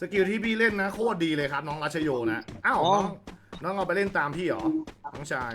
สกิลที่พี่เล่นนะโคตรดีเลยครับ น้องรัชโยนะ อ้าวอ๋อน้องน้องเอาไปเล่นตามพี่เหรอ น้องชาย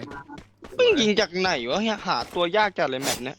มึงยิงจากไหนวะเฮียหาตัวยากจัดเลยแมตช์เนี้ย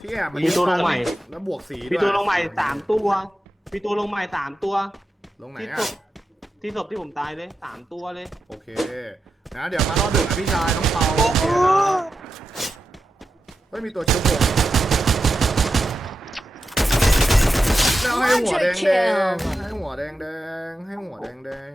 พี่แอบมามีตัวลงใหม่ แล้วบวกสีมีด้วยตัวลงใหม่สามตัวมีตัวลงใหม่สามตัว ลงไหนที่ศอะพที่ศพที่ผมตายเลยสามตัวเลย โอเค นะเดี๋ยวมารอบดึกนะพี่ชายน้องเปาเฮ้ยมีตัวชุบผม แล้วให้หัวแดงแดงให้หัวแดงแดงให้หัวแดงแดง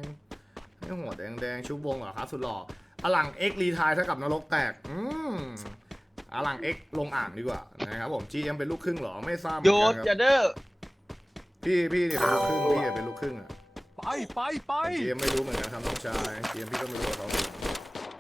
ให้หัวแดงแดงชุบวงเหรอครับสุดหล่ออลังเอ็กรีทายเท่ากับนรกแตก อืมอลังเอ็กลงอ่างดีกว่านะครับผม GM เป็นลูกครึ่งเหรอไม่ทราบเหมืโยอนดกันอครับย่าเด้อพี่พี่เนี่ยเป็นลูกครึ่งพี่เนี่ยเป็นลูกครึ่งอะไปไปไป GM ไม่รู้เหมือนกันครับน้องชาย GM พี่ก็ไม่รู้กับเขาเลย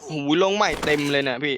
หูยลงใหม่เต็มเลยเนี่ยพี่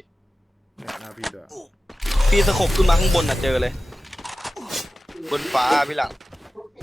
เนี่ยหน้าพี่ด้วยพี่สะขบขึ้นมาข้างบนอะเจอเลย บนฟ้าพี่หลัง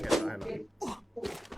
เห็นแล้วเห็นแล้ว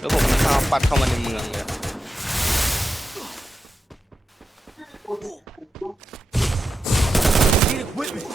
แล้วผม ข้าวปัดเข้ามาในเมืองเลยอะ Need equipment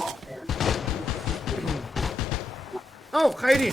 เอ้า ใครดิ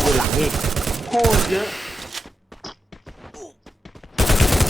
อยู่หลังนี่โคตรเยอะ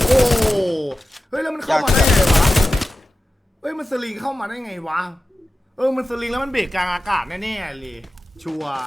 โอ้เฮ้ย แล้วมันเข้ามาได้ไงวะ เฮ้ย มันสลิงเข้ามาได้ไงวะ เออ มันสลิงแล้วมันเบรกกลางอากาศแน่ๆเลย ชัวร์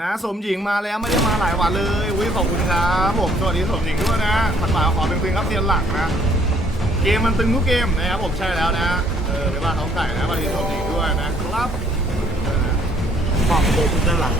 นะสมหญิงมาแล้วไม่ได้มาหลายวันเลยอุ้ยขอบคุณครับผมสวัสดีสมหญิงด้วยนะมันหมายขอเป็นเพลงครับเซียนหลักนะ เกมมันตึงทุกเกมนะครับผมใช่แล้วนะเออไม่ว่าท้องไก่นะสวัสดีสมหญิงด้วยนะครับเออบอกเลยทุกด้านหลัง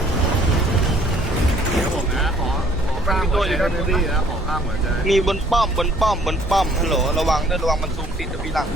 เดี๋ยวผมนะขอขอข้างหัวใจด้วยดีนะขอข้างหัวใจมีบนป้อมบนป้อมบนป้อมฮัลโหลระวังด้วยระวังมันซูมติดนะพี่หลัง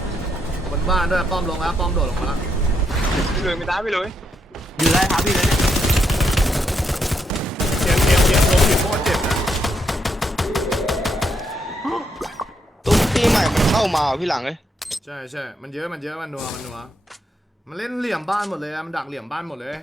บนบ้านด้วยป้อมลงแล้วป้อมโดดลงมาแล้วพี่เลยไม่ได้พี่เลยอยู่ได้ครับพี่เลยเนี่ย เจ็บเจ็บเจ็บล้มอยู่โคตรเจ็บนะ ตุ้ ใหม่มันเข้ามาพี่หลังเลยใช่ใช่มันเยอะมันเยอะมันนัวมันนัวมันเล่นเหลี่ยมบ้านหมดเลยอะมันดักเหลี่ยมบ้านหมดเลย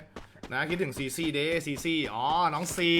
นะคิดถึงซีซีเดซีซีอ๋อน้องซี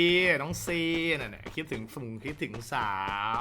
น้องซีนั่นแหละคิดถึงฝุ่งคิดถึงสา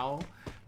ว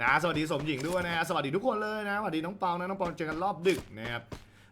นะสวัสดีสมหญิงด้วยนะสวัสดีทุกคนเลยนะสวัสดีน้องเปานะน้องเปาเจอกันรอบดึกนะครับ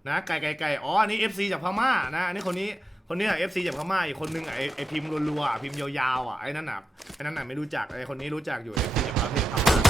นะไก่ไก่ไก่อ๋ออันนี้ FC จากพม่านะอันนี้คนนี้คนนี้อะ FC จากพม่าอีกคนนึงอะไอไอพิมพ์รัวๆพิมพ์ยาวๆอะไอ้นั่นน่ะไอ้นั่นน่ะไม่รู้จักไอคนนี้รู้จักอยู่ FC จากประเทศพม่า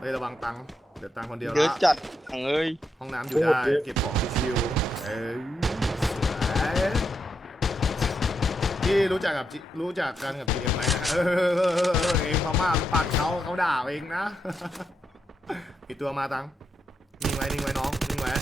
เฮ้ยระวังตังค์เดี๋ยวตังค์คนเดียวเยอะละจัดหลังเอ้ยห้องน้ำอยู่ได้เก็บของชิวๆเอ้ยสวยพี่รู้จักกับจิรู้จักกันกับจีเอ็มไหมนะเออเองพม่าปัดเขาเขาด่าเองนะปิดตัวมาตังนิ่งไว้นิ่งไว้น้องนิ่งไว้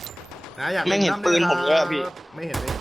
นะอยากแม่งเห็นล่ปืนผมด้วยอะพี่ ไม่เห็นเลย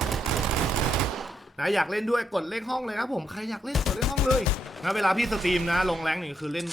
นะอยากเล่นด้วยกดเลขห้องเลยครับผมใครอยากเล่นกดเลขห้องเลยนะเวลาพี่สตรีมนะ ลงแรงหนึ่งคือเล่น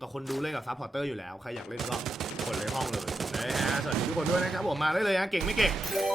ต่อคนดูเล่นกับซัพพอร์เตอร์อยู่แล้ว ใครอยากเล่นก็กดเลขห้องเลยนะฮะสวัสดีทุกคนด้วยนะครับผมมาได้เลยนะเก่งไม่เก่ง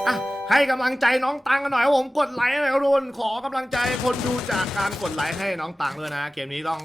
อะให้กำลังใจน้องตังกันหน่อยครับผมกดไลค์หน่อยครับทุกคนขอกำลังใจคนดูจากการกดไลค์ให้น้องตังเลยนะ เกมนี้ต้อง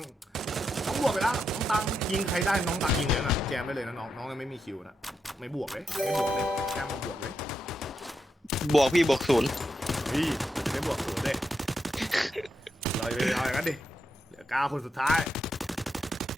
ต้องบวกไปแล้วน้องตังยิงใครได้น้องตังยิงเลยนะแจมได้เลยนะน้องน้องยังไม่มีคิวนะไม่บวกเลยไม่บวกเลยแจมมาบวกเลยบวกพี่บวกศูนย์พี่จะได้บวกศูนย์เลยเราไปเอาอย่างนั้นดิเหลือเก้าคนสุดท้าย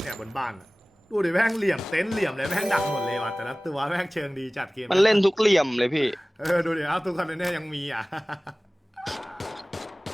เนี่ยบนบ้านน่ะดูดิแม่งเหลี่ยมเต็นท์เหลี่ยมเลยแม่งดักหมดเลยว่ะแต่ละตัวแม่งเชิงดีจัดเกมมันเล่นทุกเหลี่ยมเลยพี่ เออดูดิเอาตัวคอนเทนเนอร์ยังมีอะ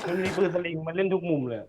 มันมีปืนสลิงมันเล่นทุกมุมเลย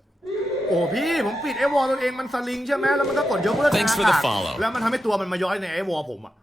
โอ้พี่ผมปิดไอวอลตัวเองมันสลิงใช่ไหมแล้วมันก็กดยกเลิก Thanks for the follow แล้วมันทำให้ตัวมันมาย้อยในไอวอลผมอะ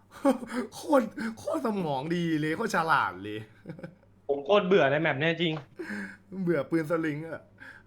โคตรโคตรสมองดีเลยโคตรฉลาดเลย ผมโคตรเบื่อในแมปเนี่ยจริง เบื่อปืนสลิงอะ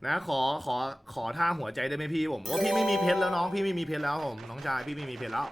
นะขอขอขอท่าหัวใจได้ไหมพี่ผมว่าพี่ไม่มีเพชรแล้วน้องพี่ไม่มีเพชรแล้วผมน้องชายพี่ไม่มีเพชรแล้ว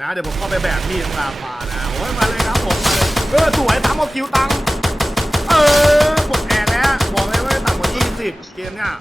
นะเดี๋ยวผมเข้าไปแบกพี่ตรงลาฟ้านะโอ้ยมาเลยครับผมมาเลยเออสวยตามเอาคิวตังเออกดแอร์แล้วบอกเลยว่าต่ำกว่า20เกมเนี่ย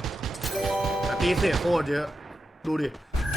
แต่ตีเสียโคตรเยอะ ดูดิ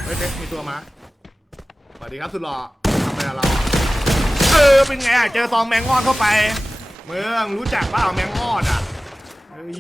เฮ้ยเน็กมีตัวมาสวัสดีครับสุดหล่อทำอะไรเราเออเป็นไงอะเจอซองแมงงอดเข้าไป เมืองรู้จักเปล่าแมงงอดอะเฮ้ย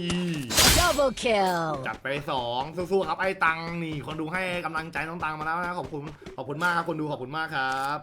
Double kill. จัดไปสองสู้ๆครับไอ้ตังนี่คนดูให้กำลังใจน้องตังมาแล้วนะขอบคุณขอบคุณมากครับคนดูขอบคุณมากครับ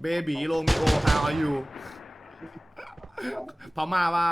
เบบีโรมิโอ how are you พม่าว่า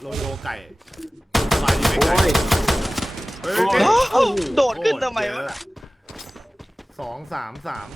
โรมิโอไก่สบายดีไหมไก่โอ้ยเฮ้ยเจ๊โอ้โหโดดขึ้นทำไมวะโคตรเยอสองสามสาม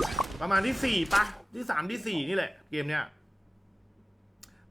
ประมาณที่สี่ปะที่สามที่สี่นี่แหละ เกมเนี้ย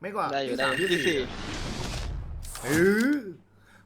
ไม่กว่าได้อยู่ที่ได้สามอยู่ที่ที่สี่สี่เออ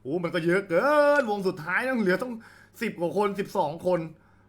โอ้มันก็เยอะเกินวงสุดท้ายยังเหลือต้องสิบกว่าคนสิบสองคน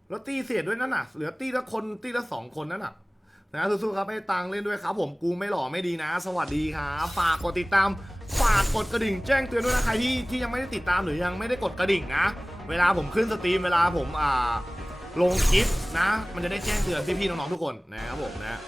แล้วตีเสียด้วยนั่นน่ะ เหลือตีละคนตีละสองคนนั่นน่ะ นะสู้ๆครับให้ตังค์เล่นด้วยครับ ผมกูไม่หล่อไม่ดีนะ สวัสดีครับฝากกดติดตามฝากกดกระดิ่งแจ้งเตือนด้วยนะใครที่ที่ยังไม่ได้ติดตามหรือยังไม่ได้กดกระดิ่งนะ เวลาผมขึ้นสตรีมเวลาผมอ่าลงคลิปนะ มันจะได้แจ้งเตือนพี่ๆน้องๆทุกคนนะครับผมนะ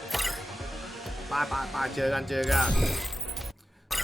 ปาปาปาเจอกันเจอกัน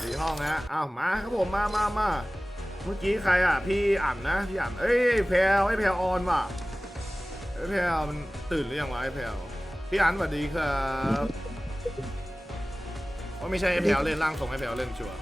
สี่ห้องนะอ้าวมาครับผมมามามาเมื่อกี้ใครอะ พี่อ่ำนะ พี่อ่ำเอ้ยแพลวไอ้แพลวออนว่ะไอ้แพลวมันตื่นหรือยังวะไอ้แพลวพี่อันสวัสดีครับว่าไม่ใช่ไอ้แพลวเล่นร่างทรงไอ้แพลวเล่นชัวร์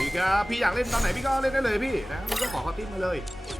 พี่ครับพี่อยากเล่นตอนไหนพี่ก็เล่นได้เลยพี่นะพี่ก็ขอเขาติ้มมาเลย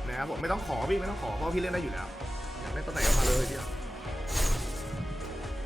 นะครับผมไม่ต้องขอพี่ไม่ต้องขอเพราะพี่เล่นได้อยู่แล้วอยากเล่นตอนไหนก็มาเลยพี่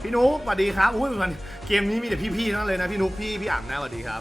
พี่นุ๊กสวัสดีครับอุ้ยมันเกมนี้มีแต่พี่ๆทั้งนั้นเลยนะพี่นุ๊กพี่พี่อ่ำนะสวัสดีครับ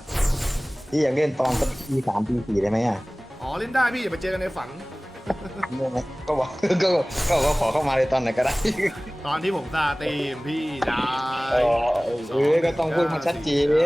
พี่อยากเล่นตอนสักปีสามปีสี่ได้ไหมอะอ๋อเล่นได้พี่อย่าไปเจอกันในฝัน ได้ไหมก็บอกก็ก็ก็ขอเข้ามาเลยตอนไหนก็ได้ตอนที่ผมตาตีมพี่ได้ เออเออก็ต้องพูดมาชัดเจนได้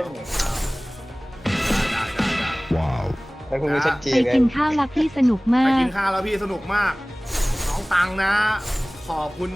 ได้ได้ได้ Wow. แล้วพูดมาชัดเจไปนไงกินข้าวรักพี่สนุกมาไปก กินข้าวแล้วพี่สนุกมาก น้องตังนะ ขอบคุณ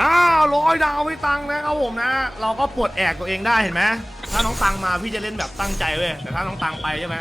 ห้าร้อยดาวให้ตังนะครับผมนะ เราก็ปลดแอกตัวเองได้เห็นไหมถ้าน้องตังมาพี่จะเล่นแบบตั้งใจเว้ยแต่ถ้าน้องตังไปใช่ไหม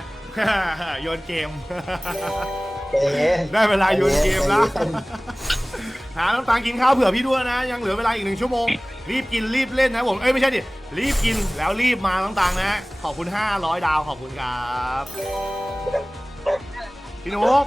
โยนเกมเอ๊ะได้เวลาโยนเกมแล้ว หาน้องตังกินข้าวเผื่อพี่ด้วยนะ ยังเหลือเวลาอีกหนึ่งชั่วโมง รีบกินรีบเล่นนะผม เอ้ยไม่ใช่ดิ รีบกินแล้วรีบมาน้องตังนะ ขอบคุณ 500 ดาวขอบคุณครับพี่นุ๊ก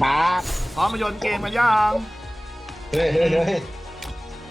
ครับพร้อมมาโยนเกมกันยัง เฮ้ยเฮ้ยเฮ้ย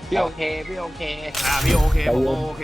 พี่โอเค พี่โอเค อ่าพี่โอเคผมโอเค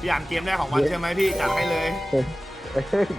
พี่อ่านเกมแรกของวันใช่ไหมพี่จัดให้เลย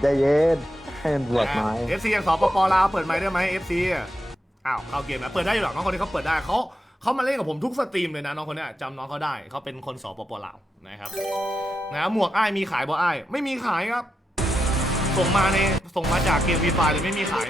ใจเย็นให้มันบวชหน่อยเอฟซีอย่างสปปลาวเปิดไมค์ได้ไหมเอฟซีอ้าวเข้าเกมแล้วเปิดได้อยู่หรอกน้องคนนี้เขาเปิดได้เขาเขามาเล่นกับผมทุกสตรีมเลยนะน้องคนเนี้ยจำน้องเขาได้เขาเป็นคนสปปลาวนะครับนะหมวกอ้ายมีขายบ่อ้ายไม่มีขายครับ ส่งมาในส่งมาจากเกมวีไฟเลยไม่มีขาย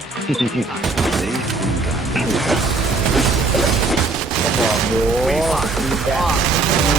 ไม่มีขายก็บอกอยู่ไม่มีขายก็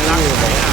รักไหนอะ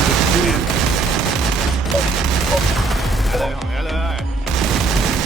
เลยของนี้เลย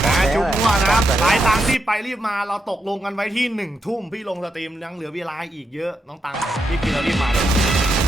นะจุ๊บมั่วนะปลายตังที่ไปรีบมาเราตกลงกันไว้ที่หนึ่งทุ่มพี่ลงสตรีมยังเหลือเวลาอีกเยอะน้องตังรีบกินแล้วรีบมาเลย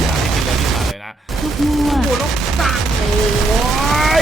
รีบกินแล้วรีบมาเลยนะทุกมั่วโอ้โหน้องตังโอ้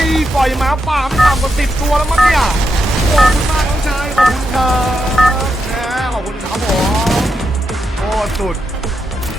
ยปล่อยหมาป่าไม่ต่ำกว่าสิบตัวแล้วมั้งเนี่ยขอบคุณมากน้องชายขอบคุณครับนะขอบคุณครับผมโคตรสุด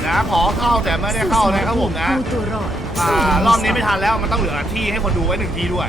นะขอเข้าแต่ไม่ได้เข้านะครับผมนะผู้ตัวรอดอ่ารอบนี้ไม่ทันแล้วมันต้องเหลือที่ให้คนดูไว้หนึ่งที่ด้วย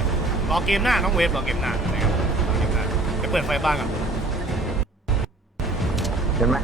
รอเกมหน้าน้องเวฟรอเกมหน้านะครับรอเกมหน้าจะเปิดไฟบ้างอะเห็นไหม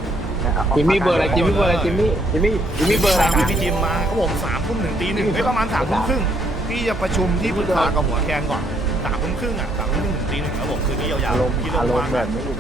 จิมมี่เบอร์อะไรจิมมี่เบอร์อะไรจิมมี่จิมมี่จิมมี่เบอร์อะไรครับพี่จิมมาครับผมสามทุ่มถึงตีหนึ่งไม่ประมาณสามทุ่มครึ่งพี่จะประชุมที่ปรึกษากับหัวแคนก่อนสามทุ่มครึ่งอะสามทุ่มครึ่งถึงตีหนึ่งครับผมคืนนี้ยาวอารมณ์ๆพี่ลอางรมวางณ์แบบนี้อีก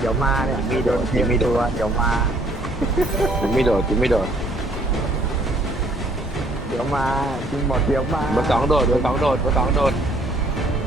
เดี๋ยวมาเนี่ยมีโดนทีมีตัวเดี๋ยวมา จิมมี่โดดจิมมี่โดดเดี๋ยวมาจิมบอกเดี๋ยวมาเบอร์สองโดดเบอร์สองโดดเบอร์สองโดด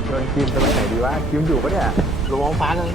โดนจิมจะไปไหนดีวะจิมอยู่ปะเนี่ยลงมองฟ้าเลย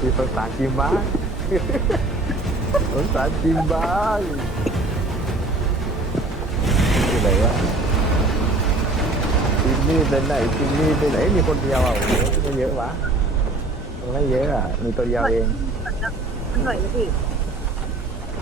จิมภาษาจิมบ้างภาษาจิมบ้างอยู่ไหนวะจิมมี่เป็นไหนจิมมี่เป็นไหนมีคนเดียวอะโอ้โหไม่เยอะวะ มันไม่เยอะอะ มีตัวเดียวเองหน่อยนะพี่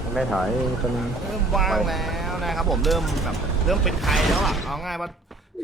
มันไม่ถอยคนเริ่มว่างแล้วนะครับผมเริ่มแบบเริ่มเป็นไทยแล้วอะเอาง่ายว่า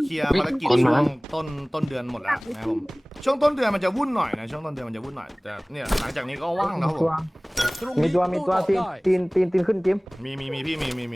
เคลียร์ภารกิจคนมาช่วงต้นต้นเดือนหมดแล้วนะครับผมช่วงต้นเดือนมันจะวุ่นหน่อยนะช่วงต้นเดือนมันจะวุ่นหน่อยแต่เนี่ยหลังจากนี้ก็ว่างแล้วครับผมมีตัวมีตัวมีตัวตีนตีนตีนตีนขึ้นจิมมีมีมีพี่มีมีมี